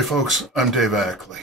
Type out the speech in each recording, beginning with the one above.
Hey, folks, I'm Dave Ackley.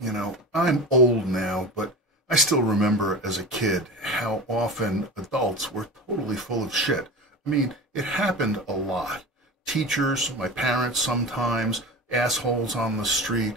You know, I'm old now, but I still remember as a kid how often adults were totally full of shit. I mean, it happened a lot. Teachers, my parents sometimes, assholes on the street.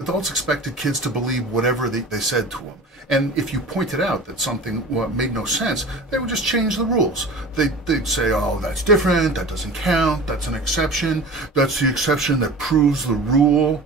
Adults expected kids to believe whatever they, they said to them. And if you pointed out that something well, made no sense, they would just change the rules. They, they'd say, oh, that's different, that doesn't count, that's an exception, that's the exception that proves the rule.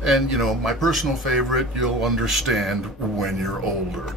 And, you know, my personal favorite, you'll understand when you're older.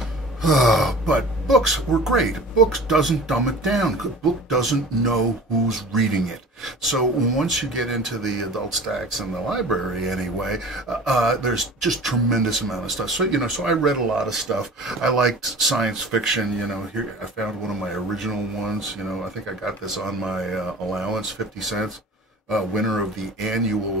But books were great. Books doesn't dumb it down. Book doesn't know who's reading it. So once you get into the adult stacks in the library, anyway, uh, uh, there's just tremendous amount of stuff. So you know, so I read a lot of stuff. I liked science fiction. You know, here I found one of my original ones. You know, I think I got this on my uh, allowance, fifty cents. Uh, winner of the annual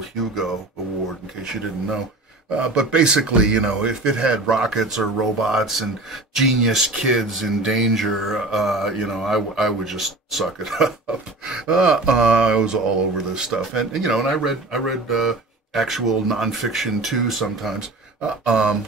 Hugo Award, in case you didn't know. Uh, but basically, you know, if it had rockets or robots and genius kids in danger, uh, you know, I, I would just suck it up. Uh, uh, I was all over this stuff, and you know, and I read I read uh, actual nonfiction too sometimes. Uh, um,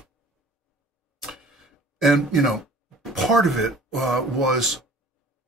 and you know, part of it was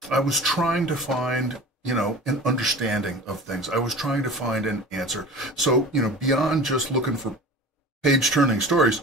I was trying to find you know, an understanding of things. I was trying to find an answer. So, you know, beyond just looking for page turning stories.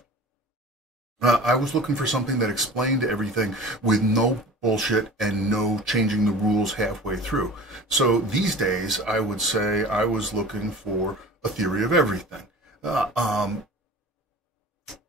Uh, I was looking for something that explained everything with no bullshit and no changing the rules halfway through. So these days, I would say I was looking for a theory of everything. Uh, um,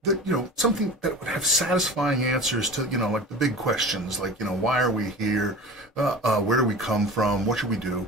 that you know something that would have satisfying answers to you know like the big questions like you know why are we here uh, uh, where do we come from what should we do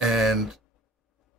and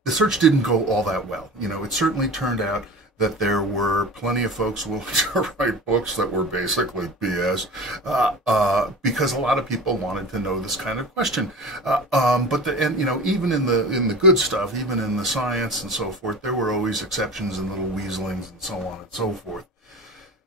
the search didn't go all that well you know it certainly turned out that there were plenty of folks willing to write books that were basically BS uh, uh, because a lot of people wanted to know this kind of question. Uh, um, but the, and you know even in the in the good stuff, even in the science and so forth, there were always exceptions and little weaslings and so on and so forth.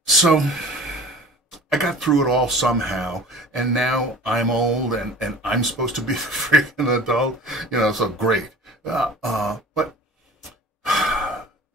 So. I got through it all somehow, and now I'm old and, and I'm supposed to be the freaking adult, you know, so great. Uh, uh, but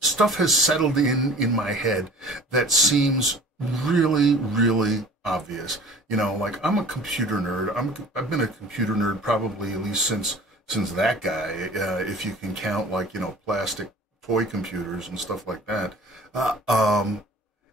stuff has settled in in my head that seems really, really obvious. You know, like I'm a computer nerd. I'm I've been a computer nerd probably at least since since that guy, uh, if you can count like you know plastic toy computers and stuff like that. Uh, um,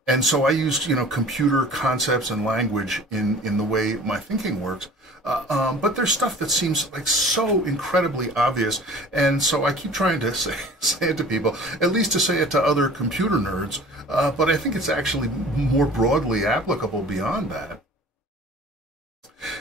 and so I used, you know, computer concepts and language in, in the way my thinking works. Uh, um, but there's stuff that seems like so incredibly obvious. And so I keep trying to say, say it to people, at least to say it to other computer nerds. Uh, but I think it's actually more broadly applicable beyond that.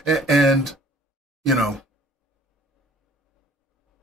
And, and you know,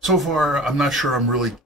so far, I'm not sure I'm really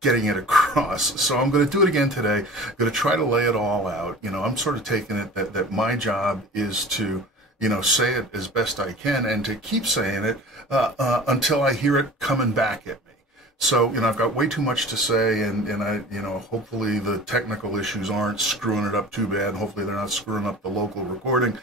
getting it across. So I'm going to do it again today. I'm going to try to lay it all out. You know, I'm sort of taking it that, that my job is to, you know, say it as best I can and to keep saying it uh, uh, until I hear it coming back at me. So, you know, I've got way too much to say and, and I, you know, hopefully the technical issues aren't screwing it up too bad. Hopefully they're not screwing up the local recording.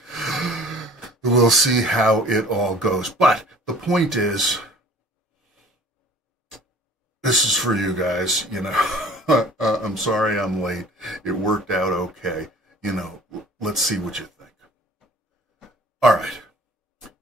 We'll see how it all goes. But the point is, this is for you guys. You know, uh, I'm sorry I'm late. It worked out okay. You know, let's see what you think. All right.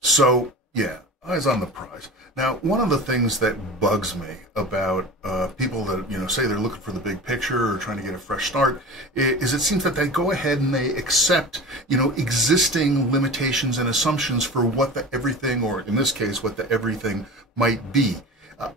So, yeah, eyes on the prize. Now, one of the things that bugs me about uh, people that you know say they're looking for the big picture or trying to get a fresh start is it seems that they go ahead and they accept you know existing limitations and assumptions for what the everything, or in this case, what the everything might be.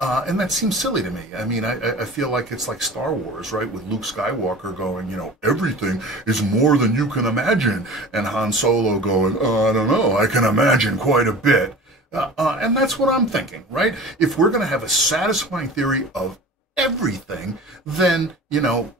Uh, and that seems silly to me. I mean, I, I feel like it's like Star Wars, right? With Luke Skywalker going, you know, everything is more than you can imagine. And Han Solo going, oh, I don't know, I can imagine quite a bit. Uh, uh, and that's what I'm thinking, right? If we're going to have a satisfying theory of everything, then, you know,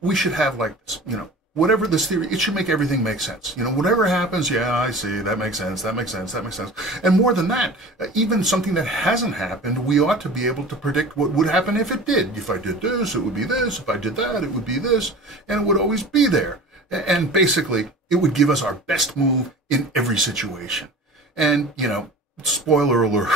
we should have like this, you know, whatever this theory, it should make everything make sense. You know, whatever happens, yeah, I see, that makes sense, that makes sense, that makes sense. And more than that, uh, even something that hasn't happened, we ought to be able to predict what would happen if it did. If I did this, it would be this. If I did that, it would be this. And it would always be there. And basically, it would give us our best move in every situation. And, you know, spoiler alert,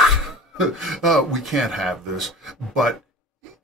uh, we can't have this, but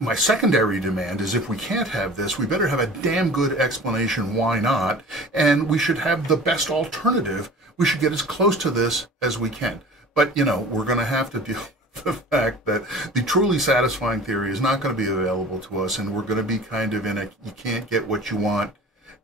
my secondary demand is if we can't have this, we better have a damn good explanation why not, and we should have the best alternative. We should get as close to this as we can. But, you know, we're going to have to deal with the fact that the truly satisfying theory is not going to be available to us, and we're going to be kind of in a you can't get what you want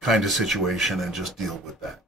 kind of situation and just deal with that.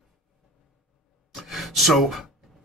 So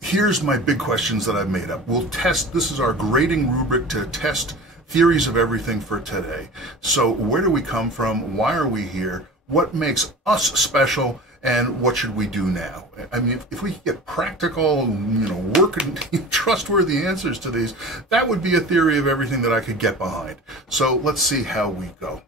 here's my big questions that I've made up. We'll test, this is our grading rubric to test theories of everything for today. So where do we come from? Why are we here? What makes us special? And what should we do now? I mean, if, if we get practical, you know, work and trustworthy answers to these, that would be a theory of everything that I could get behind. So let's see how we go.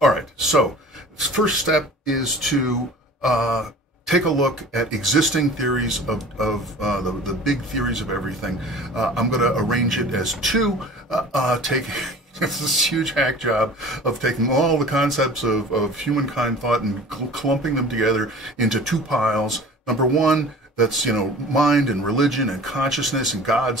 All right, so first step is to uh, take a look at existing theories of, of uh, the, the big theories of everything. Uh, I'm going to arrange it as two. Uh, uh take this huge hack job of taking all the concepts of, of humankind thought and cl clumping them together into two piles. Number one, that's you know mind and religion and consciousness and God,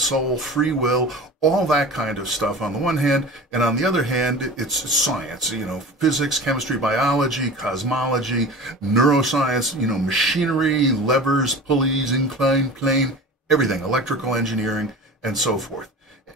soul, free will, all that kind of stuff on the one hand, and on the other hand, it's science. You know, physics, chemistry, biology, cosmology, neuroscience. You know, machinery, levers, pulleys, inclined plane, everything, electrical engineering, and so forth.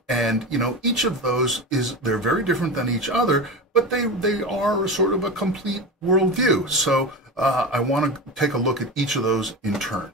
And you know, each of those is they're very different than each other, but they they are sort of a complete worldview. So uh, I want to take a look at each of those in turn.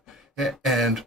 And,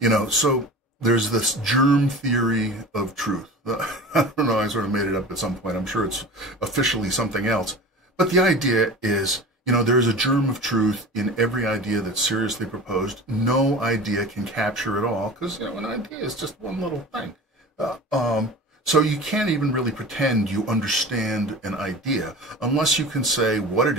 you know, so there's this germ theory of truth. I don't know, I sort of made it up at some point. I'm sure it's officially something else. But the idea is, you know, there's a germ of truth in every idea that's seriously proposed. No idea can capture it all because, you know, an idea is just one little thing. Uh, um, so you can't even really pretend you understand an idea unless you can say what it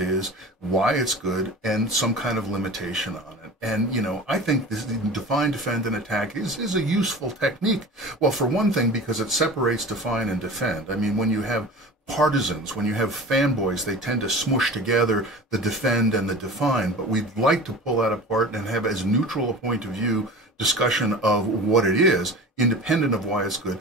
is, why it's good, and some kind of limitation on it. And, you know, I think this define, defend, and attack is, is a useful technique. Well, for one thing, because it separates define and defend. I mean, when you have partisans, when you have fanboys, they tend to smush together the defend and the define. But we'd like to pull that apart and have as neutral a point of view discussion of what it is, independent of why it's good.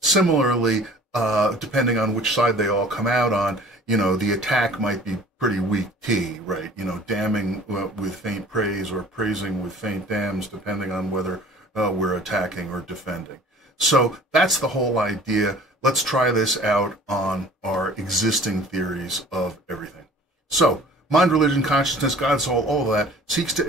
Similarly, uh, depending on which side they all come out on, you know, the attack might be pretty weak tea, right? You know, damning with faint praise or praising with faint damns, depending on whether uh, we're attacking or defending. So that's the whole idea. Let's try this out on our existing theories of everything. So Mind, religion, consciousness, God, soul, all of that seeks to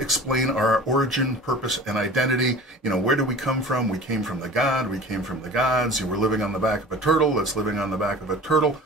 explain our origin, purpose, and identity. You know, where do we come from? We came from the God, we came from the gods. You were living on the back of a turtle, that's living on the back of a turtle.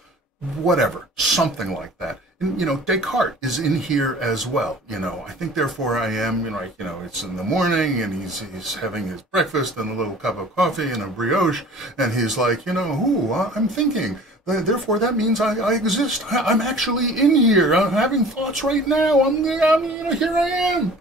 Whatever, something like that. And, you know, Descartes is in here as well. You know, I think therefore I am, you know, like, you know, it's in the morning and he's, he's having his breakfast and a little cup of coffee and a brioche. And he's like, you know, ooh, I'm thinking uh, Therefore, that means I, I exist. I, am actually in here. I'm having thoughts right now. I'm, I'm, you know, here I am.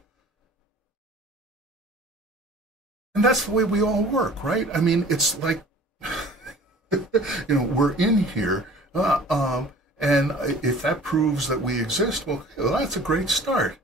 And that's the way we all work, right? I mean, it's like, you know, we're in here. Uh, um, and if that proves that we exist, well, that's a great start.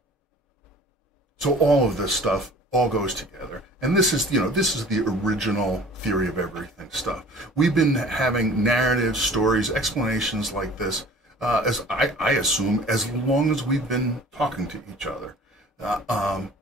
So all of this stuff all goes together. And this is, you know, this is the original theory of everything stuff. We've been having narratives, stories, explanations like this, uh, as I, I, assume, as long as we've been talking to each other. Uh, um,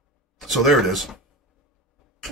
so there it is.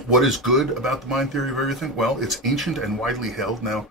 What is good about the mind theory of everything? Well, it's ancient and widely held. Now,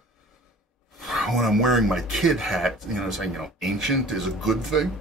when I'm wearing my kid hat, you know, saying, you know, ancient is a good thing.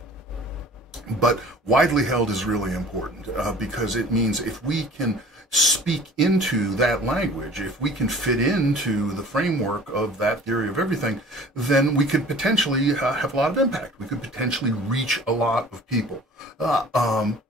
But widely held is really important uh, because it means if we can speak into that language, if we can fit into the framework of that theory of everything, then we could potentially uh, have a lot of impact. We could potentially reach a lot of people. Uh, um,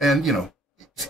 and, you know,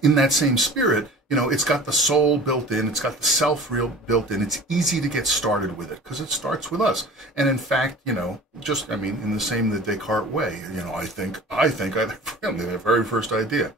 in that same spirit, you know, it's got the soul built in, it's got the self real built in. It's easy to get started with it because it starts with us. And in fact, you know, just I mean, in the same the Descartes way, you know, I think I think I think the very first idea.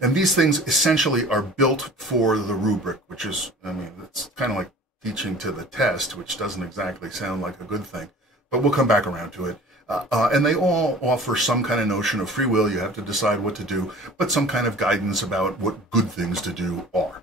And these things essentially are built for the rubric, which is, I mean, it's kind of like teaching to the test, which doesn't exactly sound like a good thing. But we'll come back around to it. Uh, uh, and they all offer some kind of notion of free will. You have to decide what to do, but some kind of guidance about what good things to do are.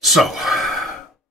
So,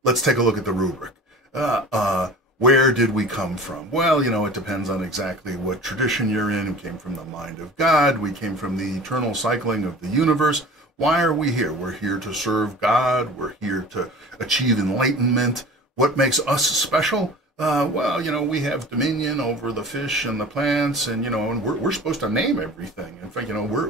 let's take a look at the rubric. Uh, uh where did we come from? Well, you know, it depends on exactly what tradition you're in. We came from the mind of God. We came from the eternal cycling of the universe. Why are we here? We're here to serve God. We're here to achieve enlightenment. What makes us special? Uh, well, you know, we have dominion over the fish and the plants, and you know, and we're, we're supposed to name everything. In fact, you know, we're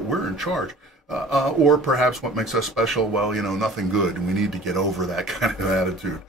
we're in charge. Uh, uh, or perhaps what makes us special? Well, you know, nothing good. We need to get over that kind of attitude.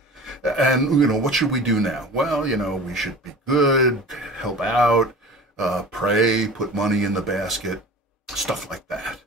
And, you know, what should we do now? Well, you know, we should be good, help out, uh, pray, put money in the basket, stuff like that.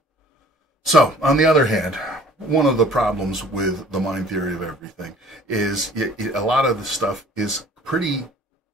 So, on the other hand, one of the problems with the mind theory of everything is it, it, a lot of the stuff is pretty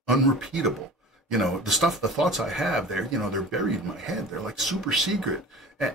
unrepeatable. You know the stuff the thoughts i have they're you know they're buried in my head. They're like super secret.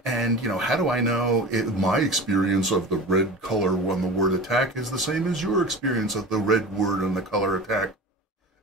And you know how do i know it, my experience of the red color when the word attack is the same as your experience of the red word and the color attack?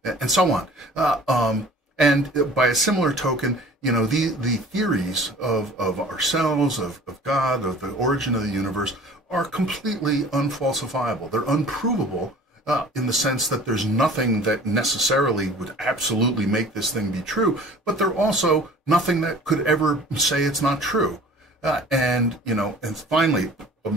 And so on. Uh, um, and by a similar token you know the the theories of of ourselves of, of god of the origin of the universe are completely unfalsifiable. They're unprovable uh, in the sense that there's nothing that necessarily would absolutely make this thing be true, but there also nothing that could ever say it's not true. Uh, and, you know, and finally, in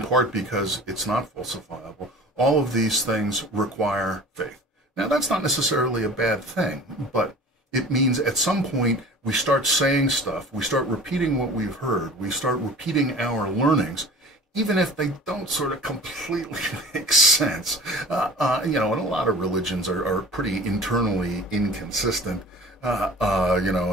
part because it's not falsifiable, all of these things require faith. Now, that's not necessarily a bad thing, but it means at some point we start saying stuff, we start repeating what we've heard, we start repeating our learnings, even if they don't sort of completely make sense. Uh, uh, you know, and a lot of religions are, are pretty internally inconsistent, uh, uh you know,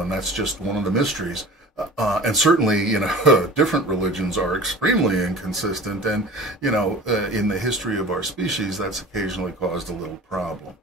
and that's just one of the mysteries. Uh, uh, and certainly, you know, different religions are extremely inconsistent, and you know, in the history of our species, that's occasionally caused a little problem.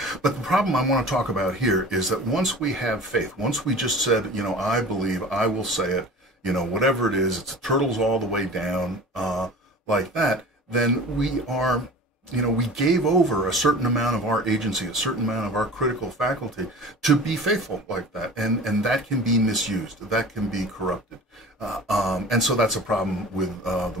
But the problem I want to talk about here is that once we have faith, once we just said, you know, I believe, I will say it, you know, whatever it is, it's turtles all the way down, uh, like that, then we are, you know, we gave over a certain amount of our agency, a certain amount of our critical faculty to be faithful like that. And, and that can be misused, that can be corrupted. Uh, um, and so that's a problem with uh, the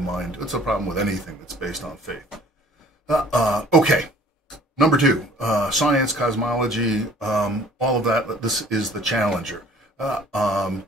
mind. It's a problem with anything that's based on faith. Uh, uh, okay. Number two, uh, science, cosmology, um, all of that. This is the challenger. Um,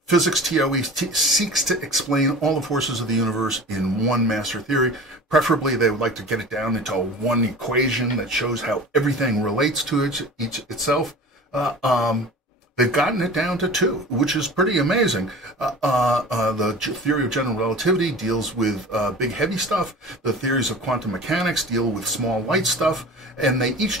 Physics TOE seeks to explain all the forces of the universe in one master theory. Preferably, they would like to get it down into one equation that shows how everything relates to each, each itself. Uh, um, they've gotten it down to two, which is pretty amazing. Uh, uh, uh the theory of general relativity deals with uh, big, heavy stuff. The theories of quantum mechanics deal with small, light stuff. And they each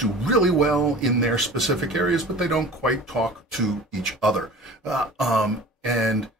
do really well in their specific areas, but they don't quite talk to each other. Uh, um, and,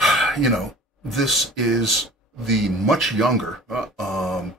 you know, this is the much younger uh, um,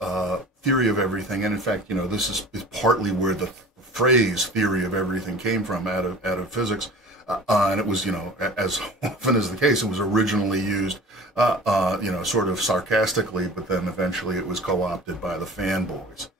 uh, theory of everything. And in fact, you know, this is, is partly where the phrase theory of everything came from out of, out of physics. Uh, uh and it was, you know, as often as the case, it was originally used, uh, uh, you know, sort of sarcastically, but then eventually it was co-opted by the fanboys.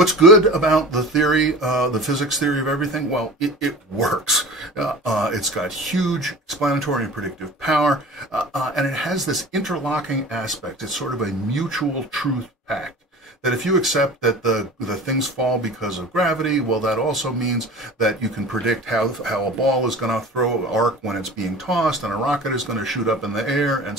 What's good about the theory, uh, the physics theory of everything? Well, it, it works. Uh, uh, it's got huge explanatory and predictive power, uh, uh, and it has this interlocking aspect. It's sort of a mutual truth pact that if you accept that the, the things fall because of gravity, well, that also means that you can predict how, how a ball is going to throw an arc when it's being tossed and a rocket is going to shoot up in the air and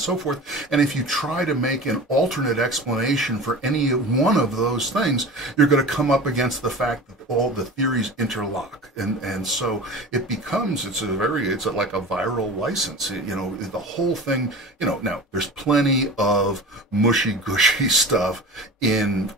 so forth. And if you try to make an alternate explanation for any one of those things, you're going to come up against the fact that all the theories interlock. And, and so it becomes, it's a very, it's like a viral license. You know, the whole thing, you know, now there's plenty of mushy gushy stuff in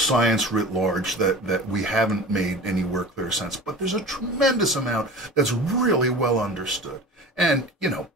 science writ large that, that we haven't made anywhere clear sense. But there's a tremendous amount that's really well understood. And, you know,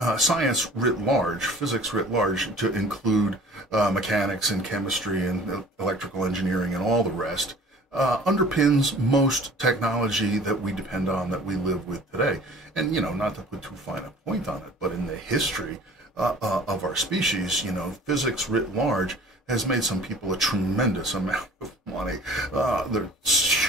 uh, science writ large, physics writ large, to include uh, mechanics and chemistry and electrical engineering and all the rest, uh, underpins most technology that we depend on, that we live with today. And, you know, not to put too fine a point on it, but in the history uh, uh, of our species, you know, physics writ large has made some people a tremendous amount of money. Uh, there's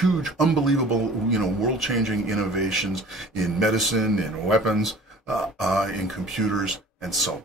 huge, unbelievable, you know, world-changing innovations in medicine, in weapons, uh, uh, in computers, and so on.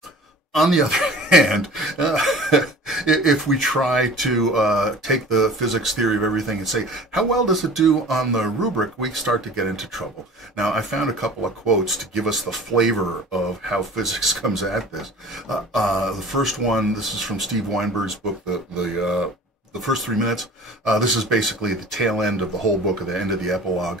On the other hand uh, if we try to uh, take the physics theory of everything and say, how well does it do on the rubric, we start to get into trouble. Now, I found a couple of quotes to give us the flavor of how physics comes at this. Uh, uh the first one, this is from Steve Weinberg's book, the, the, uh, the first three minutes. Uh, this is basically the tail end of the whole book, at the end of the epilogue.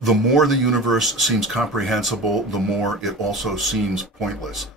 The more the universe seems comprehensible, the more it also seems pointless.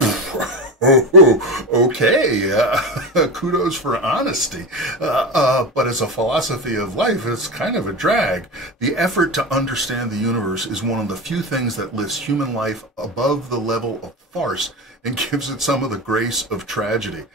oh, okay. Uh, kudos for honesty. Uh, uh, but as a philosophy of life, it's kind of a drag. The effort to understand the universe is one of the few things that lifts human life above the level of farce and gives it some of the grace of tragedy.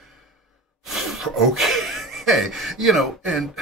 okay. You know, and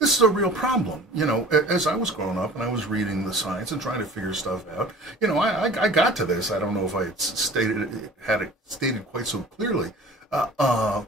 this is a real problem. You know, as I was growing up and I was reading the science and trying to figure stuff out, you know, I, I, I got to this. I don't know if I had stated had it stated quite so clearly, uh, uh,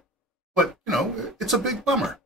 but you know, it's a big bummer.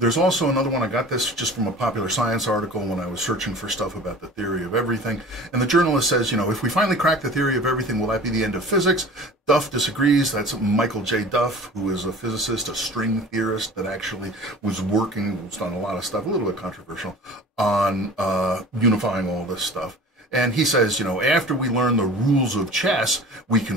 There's also another one. I got this just from a popular science article when I was searching for stuff about the theory of everything. And the journalist says, you know, if we finally crack the theory of everything, will that be the end of physics? Duff disagrees. That's Michael J. Duff, who is a physicist, a string theorist that actually was working, was done a lot of stuff, a little bit controversial, on uh, unifying all this stuff. And he says, you know, after we learn the rules of chess, we can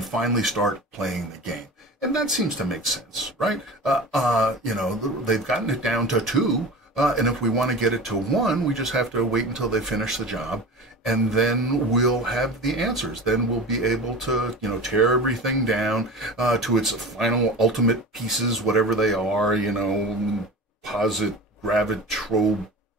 finally start playing the game. And that seems to make sense, right? Uh, uh, you know, they've gotten it down to two. Uh, and if we want to get it to one, we just have to wait until they finish the job. And then we'll have the answers. Then we'll be able to, you know, tear everything down uh, to its final ultimate pieces, whatever they are, you know, posit, gravitrobe,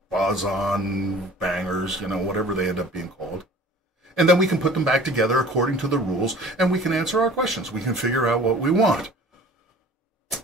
boson, bangers, you know, whatever they end up being called. And then we can put them back together according to the rules and we can answer our questions. We can figure out what we want.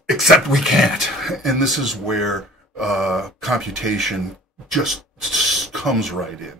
Except we can't. And this is where uh, computation just comes right in.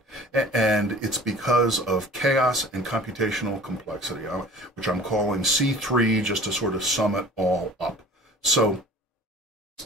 And it's because of chaos and computational complexity, which I'm calling C3 just to sort of sum it all up. So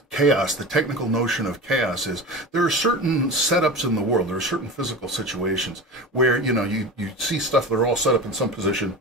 chaos, the technical notion of chaos is there are certain setups in the world, there are certain physical situations where, you know, you, you see stuff that are all set up in some position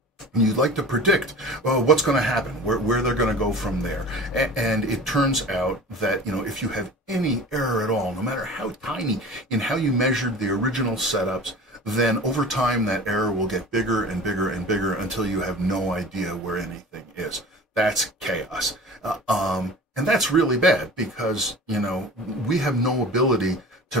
and you'd like to predict uh, what's going to happen, where, where they're going to go from there. A- and it turns out that, you know, if you have any error at all, no matter how tiny in how you measured the original setups, then over time that error will get bigger and bigger and bigger until you have no idea where anything is. That's chaos. Uh, um, and that's really bad because, you know, we have no ability to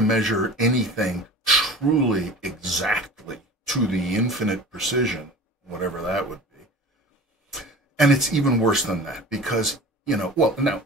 measure anything truly exactly to the infinite precision, whatever that would be. And it's even worse than that because, you know, well, now,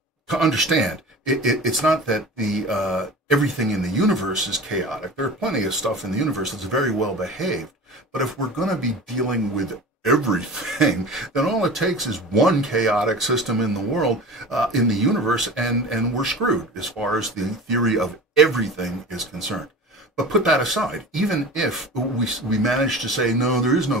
to understand, it, it, it's not that the uh, everything in the universe is chaotic. There are plenty of stuff in the universe that's very well behaved. But if we're going to be dealing with everything, then all it takes is one chaotic system in the world, uh, in the universe, and, and we're screwed as far as the theory of everything is concerned. But put that aside, even if we, we manage to say, no, there is no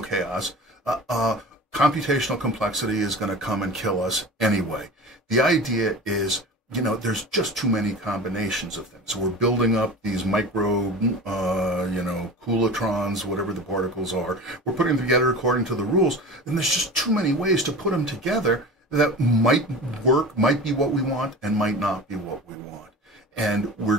chaos, uh, uh, computational complexity is going to come and kill us anyway. The idea is you know, there's just too many combinations of things. So we're building up these micro, uh, you know, coolotrons, whatever the particles are. We're putting them together according to the rules, and there's just too many ways to put them together that might work, might be what we want, and might not be what we want. And we're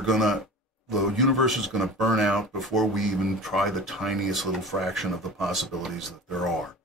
gonna, the universe is gonna burn out before we even try the tiniest little fraction of the possibilities that there are.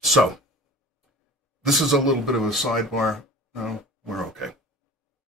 So, this is a little bit of a sidebar. No, we're okay.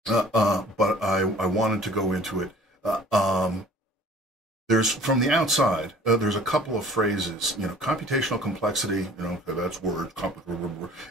Uh, uh, but I, I wanted to go into it. Uh, um, there's from the outside, uh, there's a couple of phrases, you know, computational complexity, you know, that's word,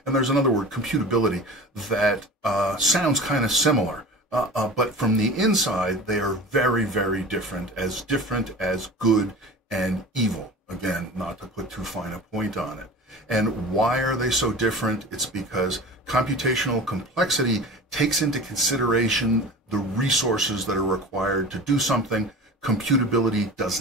and there's another word, computability, that uh, sounds kind of similar. Uh, but from the inside, they are very, very different, as different as good and evil. Again, not to put too fine a point on it. And why are they so different? It's because computational complexity takes into consideration the resources that are required to do something. Computability does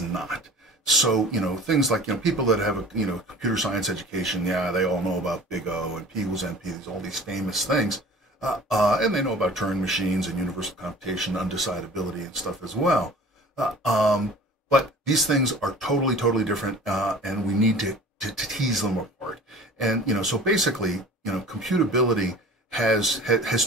not. So, you know, things like, you know, people that have a, you know, computer science education, yeah, they all know about Big O and P equals NP, all these famous things. Uh, uh, and they know about Turing machines and universal computation, undecidability and stuff as well. Uh, um, but these things are totally, totally different, uh, and we need to to, to tease them apart. And you know, so basically, you know, computability has has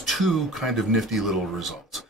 two kind of nifty little results.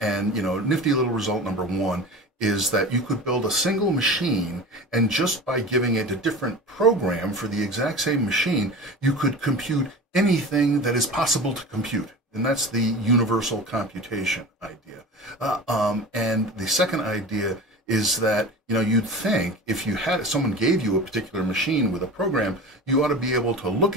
And you know, nifty little result number one is that you could build a single machine and just by giving it a different program for the exact same machine, you could compute anything that is possible to compute. And that's the universal computation idea. Uh, um, and the second idea is that you know you'd think if you had someone gave you a particular machine with a program, you ought to be able to look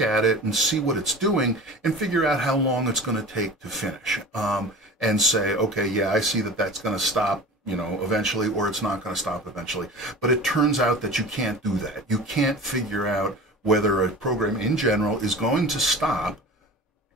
at it and see what it's doing and figure out how long it's going to take to finish. Um, and say, okay, yeah, I see that that's going to stop you know, eventually, or it's not going to stop eventually. But it turns out that you can't do that. You can't figure out whether a program in general is going to stop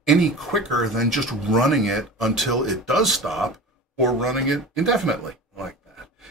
any quicker than just running it until it does stop or running it indefinitely.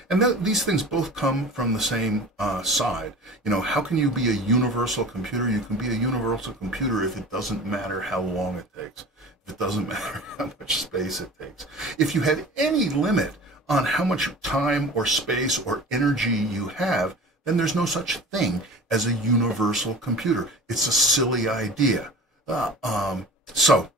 And th- these things both come from the same uh, side. You know, how can you be a universal computer? You can be a universal computer if it doesn't matter how long it takes, if it doesn't matter how much space it takes. If you have any limit on how much time or space or energy you have, then there's no such thing as a universal computer. It's a silly idea. Uh, um, so,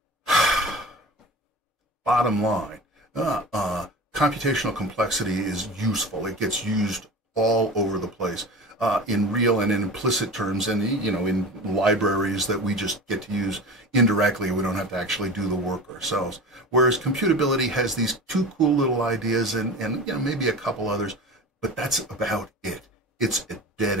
bottom line, uh, uh, computational complexity is useful. It gets used all over the place uh, in real and in implicit terms, and you know, in libraries that we just get to use indirectly. We don't have to actually do the work ourselves. Whereas computability has these two cool little ideas, and and you know, maybe a couple others, but that's about it. It's a dead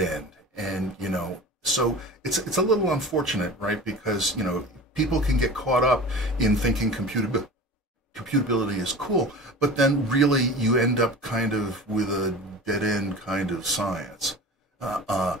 end, and you know, so it's it's a little unfortunate, right? Because you know, people can get caught up in thinking computability computability is cool, but then really you end up kind of with a dead end kind of science uh, uh,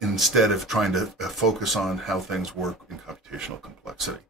instead of trying to uh, focus on how things work in computational complexity.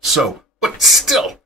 So, but still,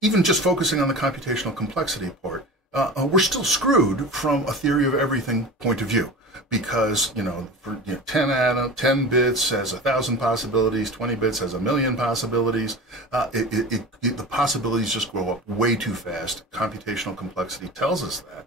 even just focusing on the computational complexity part, uh, uh, we're still screwed from a theory of everything point of view because you know for you know, 10 atom, 10 bits has a thousand possibilities 20 bits has a million possibilities. Uh, it, it, it, the possibilities just grow up way too fast. Computational complexity tells us that.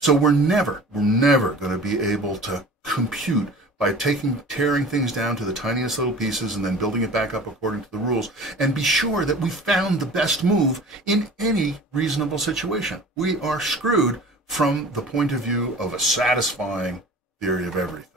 So we're never, we're never going to be able to compute by taking, tearing things down to the tiniest little pieces and then building it back up according to the rules. And be sure that we found the best move in any reasonable situation. We are screwed from the point of view of a satisfying theory of everything.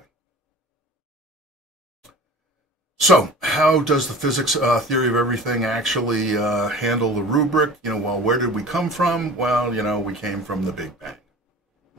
So, how does the physics uh, theory of everything actually uh, handle the rubric? You know, well, where did we come from? Well, you know, we came from the Big Bang.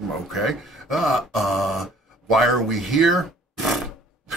Okay. Uh, uh, why are we here?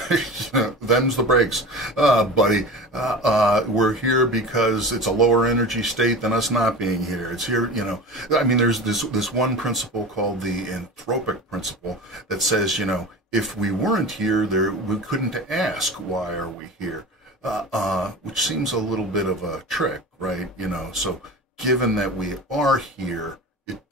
Them's the breaks, uh, buddy. Uh, uh, we're here because it's a lower energy state than us not being here. It's here, you know. I mean, there's this this one principle called the anthropic principle that says, you know, if we weren't here, there we couldn't ask why are we here, uh, uh, which seems a little bit of a trick, right? You know, so given that we are here, it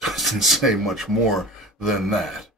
doesn't say much more than that.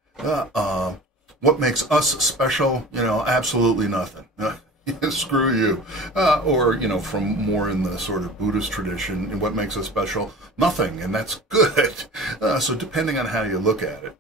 What makes us special? You know, absolutely nothing. Screw you. Uh, or, you know, from more in the sort of Buddhist tradition, what makes us special? Nothing, and that's good. Uh, so depending on how you look at it.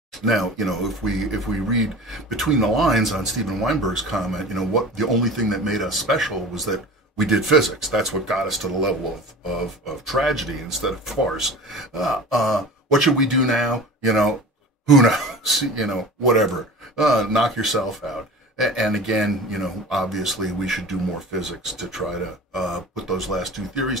Now, you know, if we if we read between the lines on Steven Weinberg's comment, you know, what the only thing that made us special was that we did physics. That's what got us to the level of, of, of tragedy instead of farce. Uh, uh, what should we do now? You know, who knows? you know, whatever. Uh, knock yourself out. And again, you know, obviously we should do more physics to try to uh, put those last two theories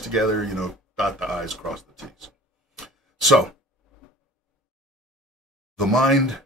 together, you know, dot the I's, cross the T's. So, the mind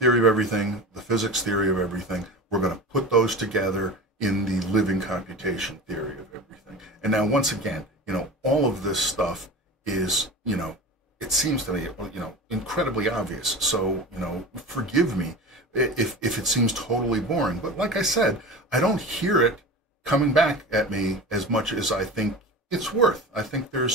theory of everything, the physics theory of everything, we're going to put those together in the living computation theory of everything. And now, once again, you know, all of this stuff is, you know, it seems to me, you know, incredibly obvious. So, you know, forgive me if, if it seems totally boring. But like I said, I don't hear it coming back at me as much as I think it's worth. I think there's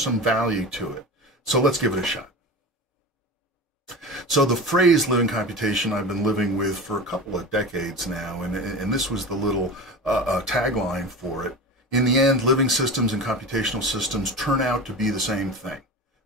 some value to it. So let's give it a shot. So the phrase living computation I've been living with for a couple of decades now, and, and this was the little uh, uh, tagline for it. In the end, living systems and computational systems turn out to be the same thing.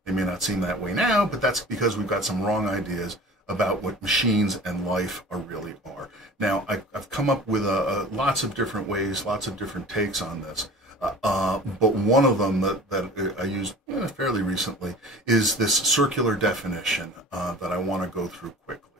They may not seem that way now, but that's because we've got some wrong ideas about what machines and life are really are. Now, I, have come up with uh, lots of different ways, lots of different takes on this. Uh, uh, but one of them that, that I used eh, fairly recently is this circular definition uh, that I want to go through quickly.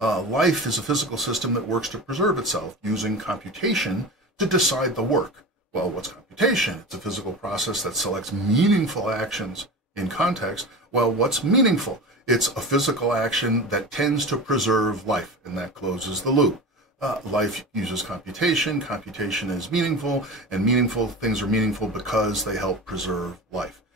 Uh, life is a physical system that works to preserve itself using computation to decide the work. Well, what's computation? It's a physical process that selects meaningful actions in context. Well, what's meaningful? It's a physical action that tends to preserve life, and that closes the loop. Uh, life uses computation. Computation is meaningful, and meaningful things are meaningful because they help preserve life.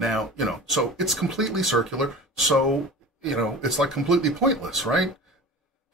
Now, you know, so it's completely circular. So, you know, it's like completely pointless, right?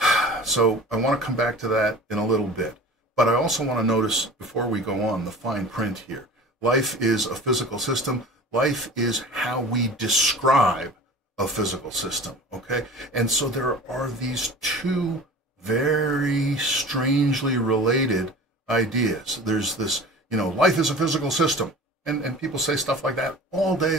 So I want to come back to that in a little bit. But I also want to notice before we go on the fine print here. Life is a physical system. Life is how we describe a physical system. Okay. And so there are these two very strangely related ideas. There's this, you know, life is a physical system. And, and people say stuff like that all day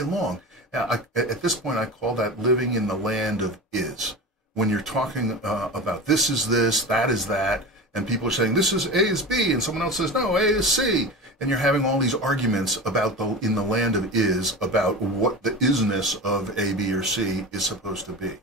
long. I, at this point, I call that living in the land of is. When you're talking uh, about this is this, that is that, and people are saying this is A is B, and someone else says no, A is C, and you're having all these arguments about the in the land of is about what the isness of A, B, or C is supposed to be,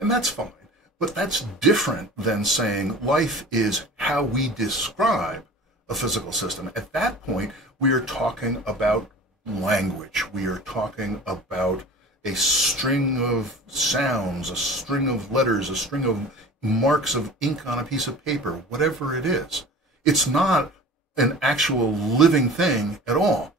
and that's fine. But that's different than saying life is how we describe a physical system. At that point, we are talking about language. We are talking about a string of sounds, a string of letters, a string of marks of ink on a piece of paper, whatever it is. It's not an actual living thing at all.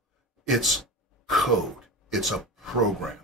It's code. It's a program.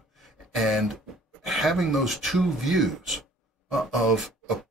And having those two views uh, of, of,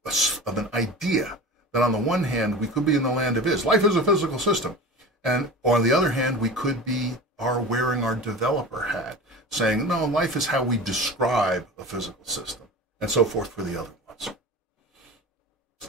of an idea that on the one hand, we could be in the land of is. Life is a physical system. And on the other hand, we could be are wearing our developer hat, saying, no, life is how we describe a physical system, and so forth for the other.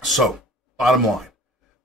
So, bottom line,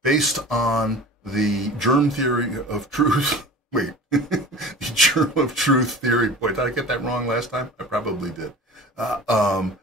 based on the germ theory of truth, wait, the germ of truth theory, boy, did I get that wrong last time? I probably did. Uh, um,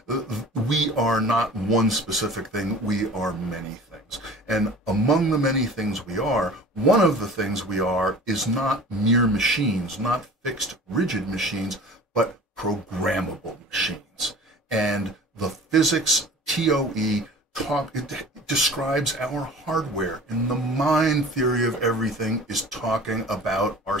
we are not one specific thing, we are many things. And among the many things we are, one of the things we are is not mere machines, not fixed, rigid machines, but programmable machines. And the physics TOE talk it describes our hardware and the mind theory of everything is talking about our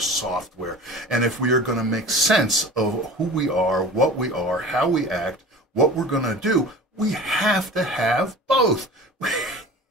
software and if we are going to make sense of who we are what we are how we act what we're going to do, we have to have both.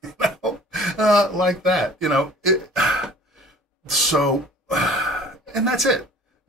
you know, uh, like that, you know. It, so, and that's it.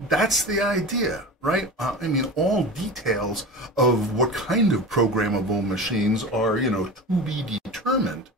That's the idea, right? Uh, I mean, all details of what kind of programmable machines are, you know, to be determined.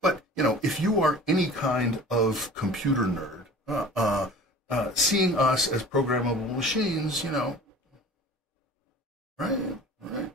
But, you know, if you are any kind of computer nerd, uh, uh, uh seeing us as programmable machines, you know, right, right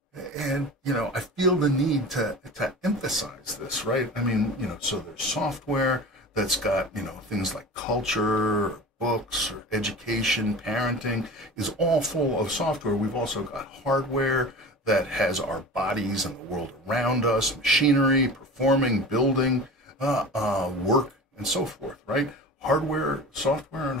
and you know i feel the need to to emphasize this right i mean you know so there's software that's got you know things like culture books or education parenting is all full of software. We've also got hardware that has our bodies and the world around us machinery performing building uh, uh, work and so forth right? Hardware software and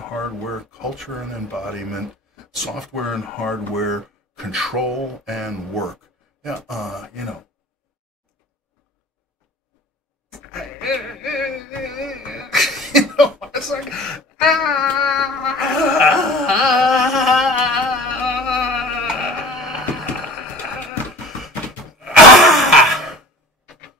hardware culture and embodiment software and hardware control and work. Yeah, uh, you know. like,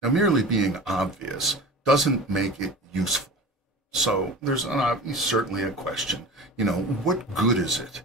now, merely being obvious doesn't make it useful. So there's an, certainly a question. You know, what good is it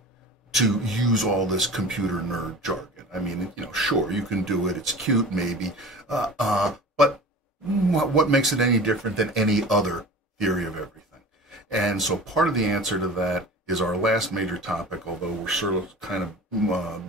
to use all this computer nerd jargon? I mean, you know, sure, you can do it. It's cute, maybe. Uh, uh, but what, what makes it any different than any other theory of everything? And so part of the answer to that is our last major topic, although we're sort of kind of uh,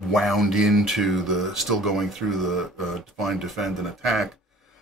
wound into the, still going through the uh, define, defend, and attack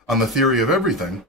on the theory of everything.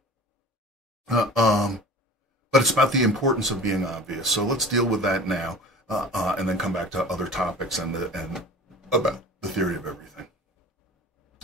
Uh, um, but it's about the importance of being obvious. So let's deal with that now, uh, uh, and then come back to other topics and the, and about the theory of everything.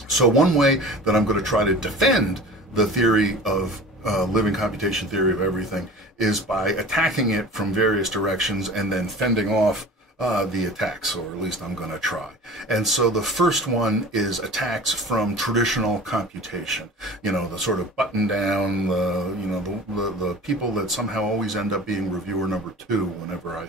So one way that I'm going to try to defend the theory of uh, living computation theory of everything is by attacking it from various directions and then fending off uh, the attacks, or at least I'm going to try. And so the first one is attacks from traditional computation. You know, the sort of button down, the you know the, the, the people that somehow always end up being reviewer number two whenever I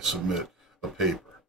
submit a paper.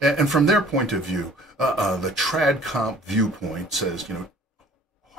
And, and from their point of view, uh, uh, the trad comp viewpoint says, you know,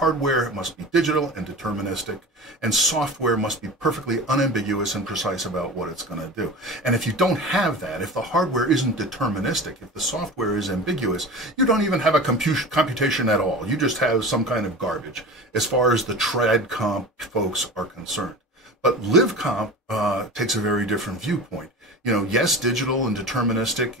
Hardware must be digital and deterministic, and software must be perfectly unambiguous and precise about what it's going to do. And if you don't have that, if the hardware isn't deterministic, if the software is ambiguous, you don't even have a compu- computation at all. You just have some kind of garbage as far as the trad comp folks are concerned. But LivComp uh, takes a very different viewpoint. You know, yes, digital and deterministic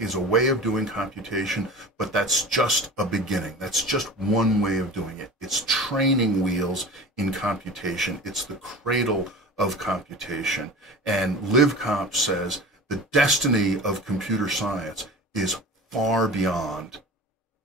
is a way of doing computation, but that's just a beginning. That's just one way of doing it. It's training wheels in computation. It's the cradle of computation. And LivComp says the destiny of computer science is far beyond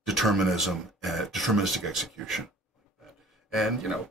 determinism, uh, deterministic execution. And, you know,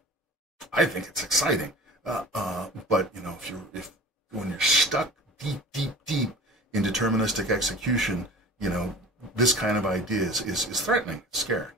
I think it's exciting. Uh, uh, but you know, if you're if when you're stuck deep, deep, deep in deterministic execution, you know, this kind of idea is is, is threatening, scary.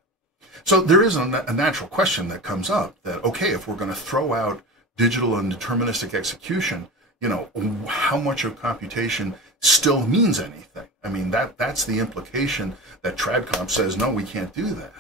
So there is a, a natural question that comes up that okay, if we're going to throw out digital and deterministic execution, you know, how much of computation still means anything? I mean, that that's the implication that TradComp says no, we can't do that.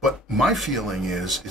But my feeling is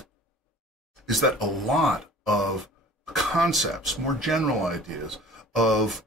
is that a lot of concepts, more general ideas of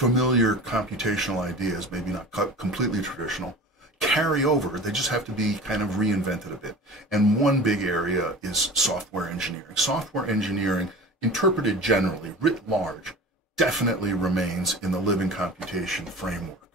familiar computational ideas, maybe not completely traditional, carry over. They just have to be kind of reinvented a bit. And one big area is software engineering. Software engineering, interpreted generally, writ large, definitely remains in the living computation framework.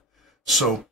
So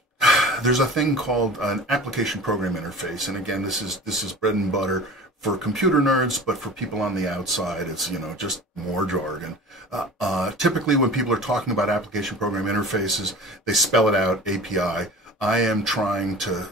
there's a thing called an application program interface. And again, this is this is bread and butter for computer nerds, but for people on the outside, it's you know just more jargon. Uh, uh, typically, when people are talking about application program interfaces, they spell it out API. I am trying to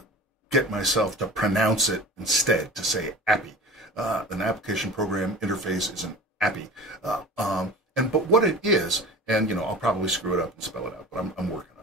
get myself to pronounce it instead to say API. Uh, an application program interface is an API. Uh, um, and but what it is, and you know I'll probably screw it up and spell it out, but I'm, I'm working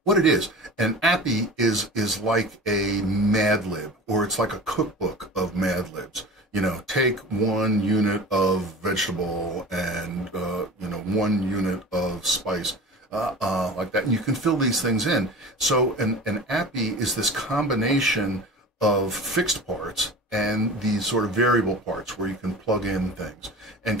what it is. An appy is is like a Mad Lib, or it's like a cookbook of Mad Libs. You know, take one unit of vegetable and uh, you know one unit of spice, uh, uh, like that, and you can fill these things in. So an an appy is this combination of fixed parts and these sort of variable parts where you can plug in things and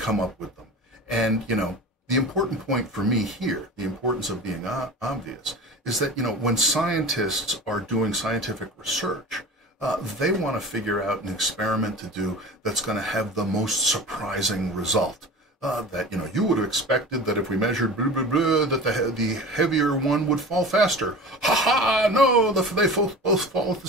come up with them. And you know, the important point for me here, the importance of being obvious, is that you know when scientists are doing scientific research, uh, they want to figure out an experiment to do that's going to have the most surprising result. Uh, that you know you would have expected that if we measured blah, blah, blah, that the the heavier one would fall faster. Ha ha! No, the, they both both fall at the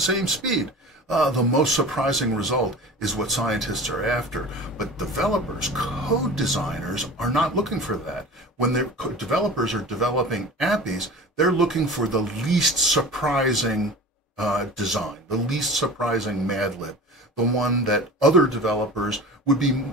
same speed. Uh, the most surprising result is what scientists are after. But developers, code designers, are not looking for that. When their developers are developing APIs, they're looking for the least surprising uh, design, the least surprising Mad Lib, the one that other developers would be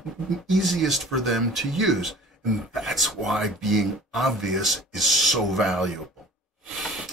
easiest for them to use. And that's why being obvious is so valuable.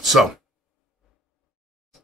So,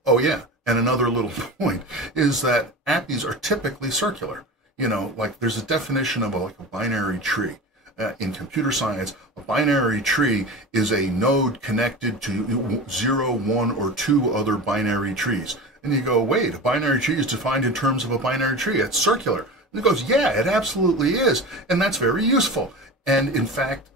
oh yeah, and another little point is that APIs are typically circular. You know, like there's a definition of a, like a binary tree. Uh, in computer science, a binary tree is a node connected to zero, one, or two other binary trees. And you go, wait, a binary tree is defined in terms of a binary tree. It's circular. And it goes, yeah, it absolutely is. And that's very useful. And in fact,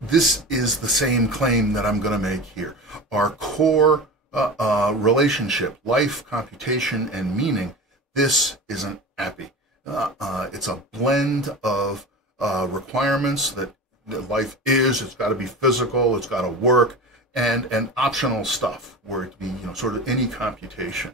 this is the same claim that I'm going to make here. Our core uh, uh, relationship, life, computation, and meaning, this isn't API. Uh, uh, it's a blend of uh, requirements that, that life is. It's got to be physical. It's got to work, and and optional stuff where it be you know sort of any computation.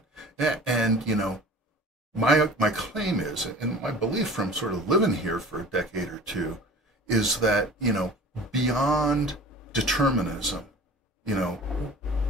And you know, my my claim is, and my belief from sort of living here for a decade or two, is that you know beyond determinism, you know,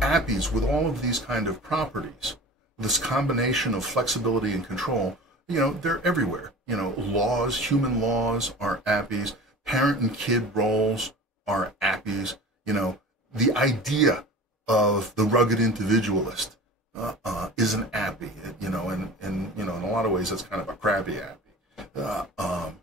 appies with all of these kind of properties, this combination of flexibility and control, you know, they're everywhere. You know, laws, human laws are appies, parent and kid roles are appies. You know, the idea of the rugged individualist uh, uh, is an appy, you know, and, and, you know, in a lot of ways, it's kind of a crappy appy. Uh, um,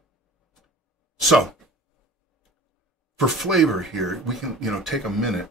so, for flavor here, we can, you know, take a minute.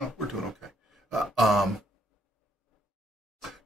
Oh, we're doing okay. Uh, um,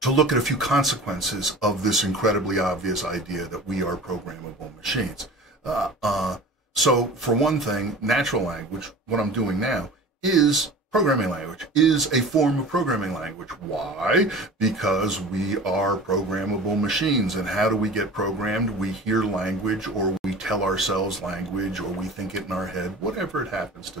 to look at a few consequences of this incredibly obvious idea that we are programmable machines. Uh, uh, so, for one thing, natural language, what I'm doing now, is programming language, is a form of programming language. Why? Because we are programmable machines. And how do we get programmed? We hear language, or we tell ourselves language, or we think it in our head, whatever it happens to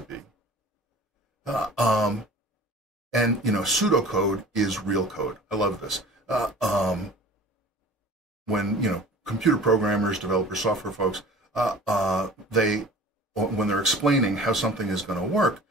be. Uh, um, and, you know, pseudocode is real code. I love this. Uh, um, when, you know, computer programmers, developers, software folks, uh, uh, they, when they're explaining how something is going to work,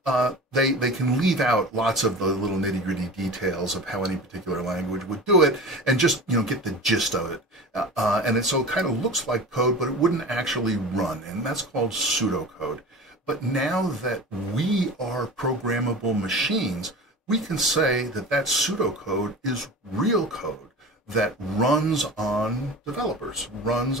uh, they they can leave out lots of the little nitty gritty details of how any particular language would do it, and just you know get the gist of it. Uh, uh and it so it kind of looks like code, but it wouldn't actually run, and that's called pseudocode. But now that we are programmable machines, we can say that that pseudocode is real code that runs on developers, runs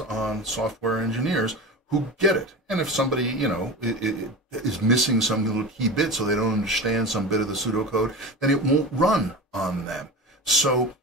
on software engineers who get it. And if somebody, you know, is missing some little key bit so they don't understand some bit of the pseudocode, then it won't run on them. So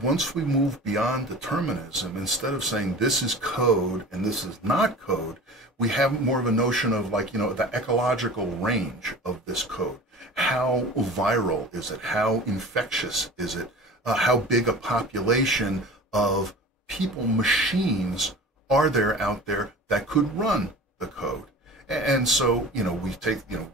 once we move beyond determinism, instead of saying this is code and this is not code, we have more of a notion of like, you know, the ecological range of this code. How viral is it? How infectious is it? Uh, how big a population of people, machines are there out there that could run the code? And so, you know, we take, you know,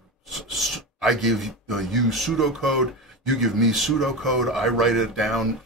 I give you pseudocode, you give me pseudocode, I write it down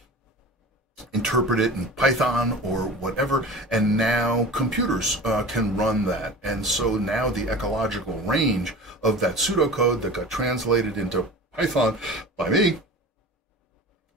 interpret it in Python or whatever, and now computers uh, can run that. And so now the ecological range of that pseudocode that got translated into Python by me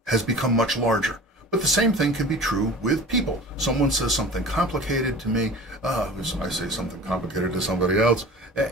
has become much larger. But the same thing can be true with people. Someone says something complicated to me, uh, I say something complicated to somebody else,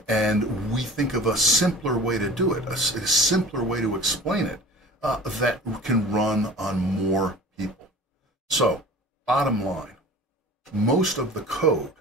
and we think of a simpler way to do it, a, simpler way to explain it uh, that can run on more. So, bottom line, most of the code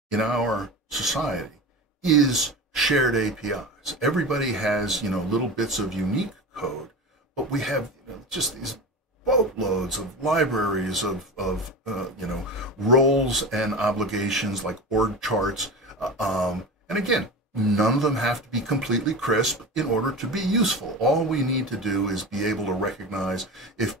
in our society is shared APIs. Everybody has, you know, little bits of unique code, but we have you know, just these boatloads of libraries of, of uh, you know, roles and obligations like org charts. Uh, um, and again, None of them have to be completely crisp in order to be useful. All we need to do is be able to recognize if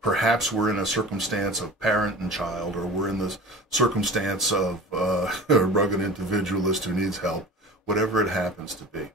perhaps we're in a circumstance of parent and child, or we're in the circumstance of uh, a rugged individualist who needs help, whatever it happens to be.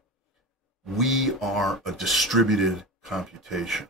We are a distributed computation.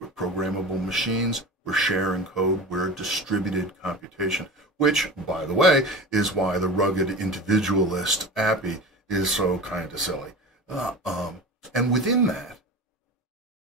We're programmable machines. We're sharing code. We're a distributed computation, which, by the way, is why the rugged individualist appy is so kind of silly. Uh, um, and within that,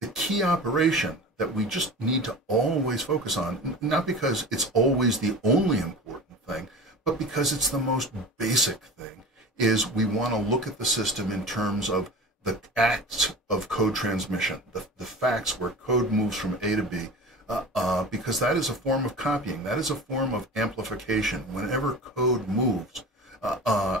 the key operation that we just need to always focus on, not because it's always the only important thing, but because it's the most basic thing, is we want to look at the system in terms of the acts of code transmission, the, the facts where code moves from A to B, uh, uh, because that is a form of copying. That is a form of amplification. Whenever code moves, uh, uh,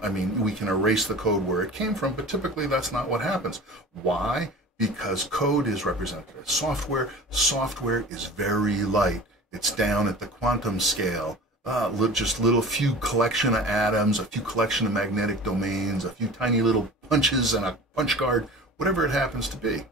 I mean, we can erase the code where it came from, but typically that's not what happens. Why? Because code is represented as software. Software is very light. It's down at the quantum scale. Uh, just little few collection of atoms, a few collection of magnetic domains, a few tiny little punches and a punch card, whatever it happens to be.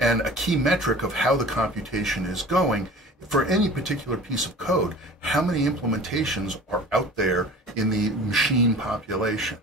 And a key metric of how the computation is going for any particular piece of code, how many implementations are out there in the machine population?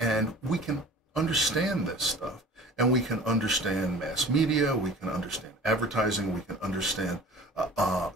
And we can understand this stuff. And we can understand mass media, we can understand advertising, we can understand uh, uh,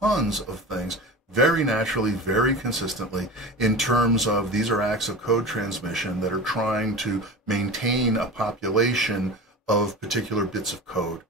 tons of things very naturally, very consistently, in terms of these are acts of code transmission that are trying to maintain a population of particular bits of code.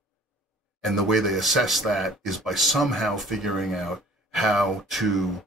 And the way they assess that is by somehow figuring out how to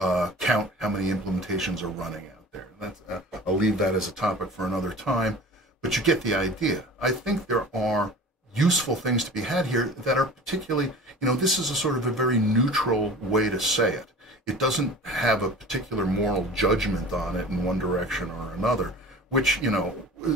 uh, count how many implementations are running out there. Uh, I'll leave that as a topic for another time, but you get the idea. I think there are useful things to be had here that are particularly, you know, this is a sort of a very neutral way to say it. It doesn't have a particular moral judgment on it in one direction or another, which, you know,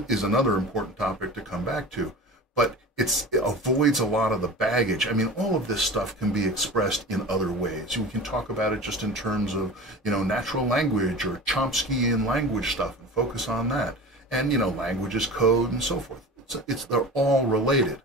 is another important topic to come back to. But it avoids a lot of the baggage. I mean, all of this stuff can be expressed in other ways. We can talk about it just in terms of, you know, natural language or Chomskyan language stuff and focus on that. And, you know, language is code and so forth. It's, it's they're all related.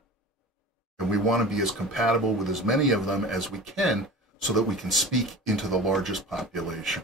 And we want to be as compatible with as many of them as we can so that we can speak into the largest population.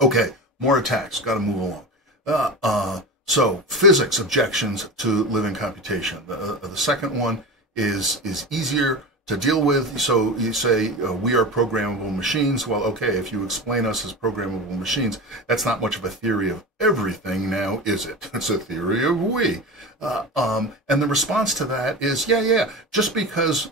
Okay, more attacks. Got to move along. Uh, uh, so, physics objections to living computation. The, uh, the second one is is easier to deal with. So you say uh, we are programmable machines. Well, okay, if you explain us as programmable machines, that's not much of a theory of everything now, is it? It's a theory of we. Uh, um, and the response to that is, yeah, yeah, just because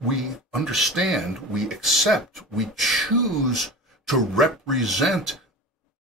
we understand, we accept, we choose to represent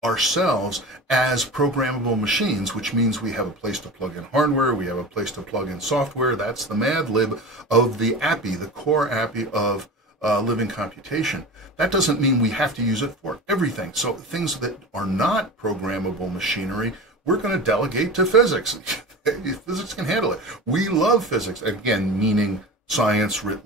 ourselves as programmable machines, which means we have a place to plug in hardware, we have a place to plug in software. That's the mad lib of the API, the core API of uh, living computation. That doesn't mean we have to use it for everything. So things that are not programmable machinery, we're going to delegate to physics. physics can handle it. We love physics, again, meaning science writ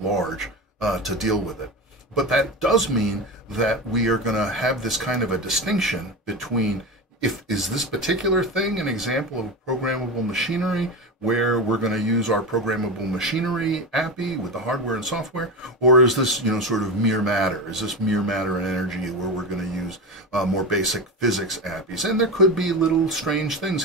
large, uh, to deal with it. But that does mean that we are going to have this kind of a distinction between if is this particular thing an example of programmable machinery where we're going to use our programmable machinery appy with the hardware and software, or is this you know sort of mere matter? Is this mere matter and energy where we're going to use uh, more basic physics APIs? And there could be little strange things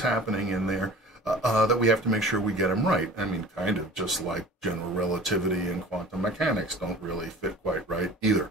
happening in there uh, uh, that we have to make sure we get them right. I mean, kind of just like general relativity and quantum mechanics don't really fit quite right either.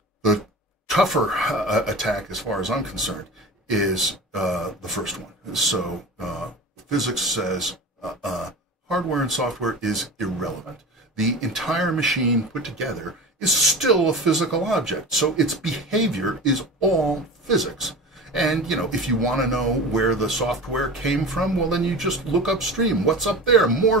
The tougher uh, attack, as far as I'm concerned, is uh, the first one. So uh, physics says uh, hardware and software is irrelevant. The entire machine put together is still a physical object. So its behavior is all physics. And, you know, if you want to know where the software came from, well, then you just look upstream. What's up there? More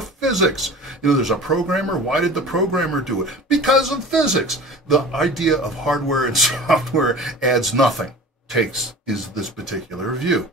physics. You know, there's a programmer. Why did the programmer do it? Because of physics. The idea of hardware and software adds nothing. Takes is this particular view.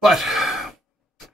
But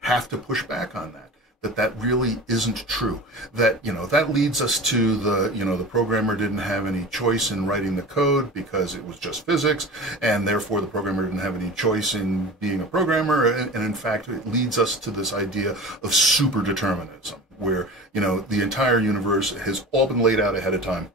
have to push back on that that that really isn't true. That you know that leads us to the you know the programmer didn't have any choice in writing the code because it was just physics, and therefore the programmer didn't have any choice in being a programmer. And, and in fact, it leads us to this idea of super determinism, where you know the entire universe has all been laid out ahead of time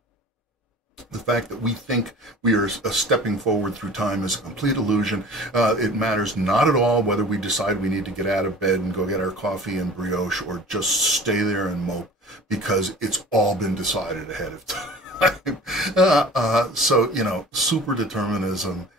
the fact that we think we are stepping forward through time is a complete illusion. Uh, it matters not at all whether we decide we need to get out of bed and go get our coffee and brioche or just stay there and mope because it's all been decided ahead of time. uh, uh, so, you know, super determinism,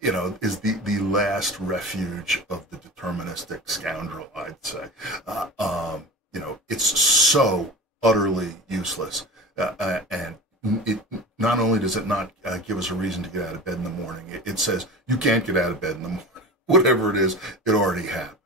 you know, is the, the last refuge of the deterministic scoundrel, I'd say. Uh, um, you know, it's so utterly useless. Uh, uh, and it not only does it not uh, give us a reason to get out of bed in the morning, it, it, says you can't get out of bed in the morning. Whatever it is, it already happened.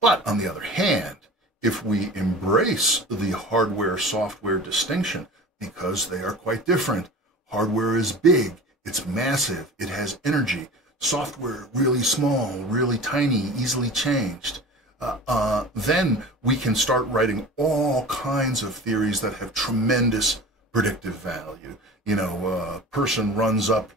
But on the other hand, if we embrace the hardware software distinction, because they are quite different, hardware is big, it's massive, it has energy. Software really small, really tiny, easily changed. Uh, uh, then we can start writing all kinds of theories that have tremendous predictive value. You know, a person runs up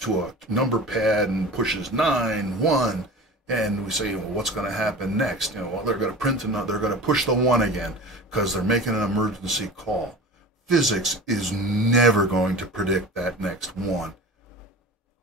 to a number pad and pushes nine, one, and we say, well, what's going to happen next? You know, well, they're going to print another, they're going to push the one again because they're making an emergency call. Physics is never going to predict that next one.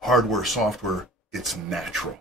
Hardware, software, it's natural.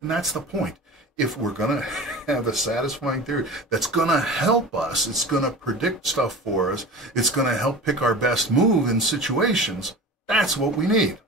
And that's the point. If we're going to have a satisfying theory that's going to help us, it's going to predict stuff for us, it's going to help pick our best move in situations, that's what we need.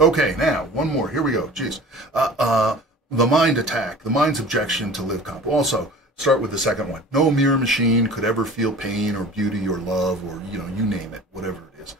Okay, now, one more. Here we go. Jeez. Uh, uh, the mind attack, the mind's objection to live comp. Also, start with the second one. No mirror machine could ever feel pain or beauty or love or, you know, you name it, whatever it is.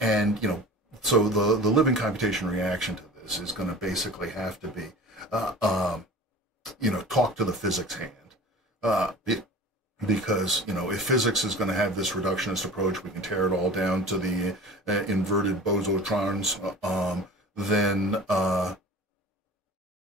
And, you know, so the, the living computation reaction to this is going to basically have to be, uh, um, you know, talk to the physics hand. Uh, it, because you know if physics is going to have this reductionist approach, we can tear it all down to the uh, inverted bosotrons. Um, then uh,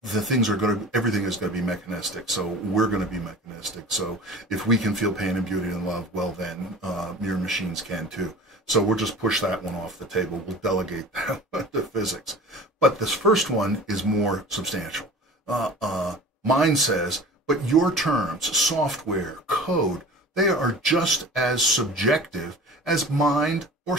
the things are going to everything is going to be mechanistic so we're going to be mechanistic so if we can feel pain and beauty and love well then uh, mere machines can too so we'll just push that one off the table we'll delegate that to physics but this first one is more substantial uh, uh, mine says but your terms software code they are just as subjective as mind or